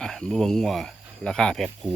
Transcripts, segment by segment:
อะมาเบิ่งว่าราคาแพ็คคู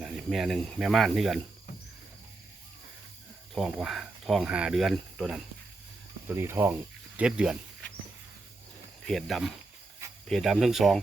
นั่นนี่แม่หนึ่งแม่ม่านนี่กันท้องกว่าท้องหาเดือนตัวนั้น ตัวนี้ท้องเจ็ดเดือน เพจดำเพจดำทั้งสอง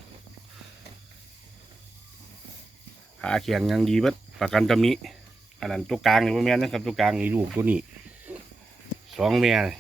ขาเขียงยังดีเบัดประกันตำหนี้อันนั้นตัวกลางนี่พ่อแม่นนะครับตัวกลางนี่ลูกตัวนี้สองแม่เลย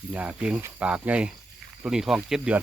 กินยาเก่งปากไงตัวนี้ท้องเจ็ดเดือน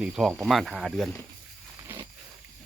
นี่ท้องประมาณหาเดือน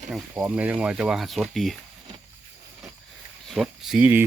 ยังพร้อมเลยยังไงจะว่าสดดี สดสีดี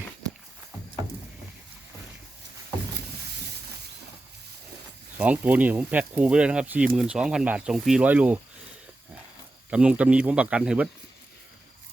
สองตัวนี้ผมแพ็คคูไปเลยนะครับสี่หมื่นสองพันบาทส่งฟรีร้อยโลกำนงตำนี้ผมประกันให้เบิด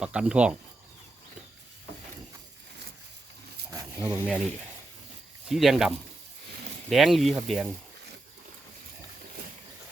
ประกันท่องอ่านี่เขาเบิ่งแม่นี่สีแดงดำ แดงดีครับแดง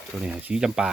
ตัวนี้สีจำปา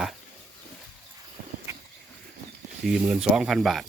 สี่หมื่นสองพันบาท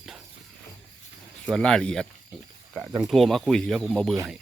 ส่วนรายละเอียดกะจังโทรมาคุยเดี๋ยวผมเอาเบอร์ให้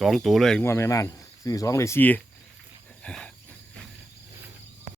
สองตัวเลยงวดแม่ม่านซื้อสองเลยสี่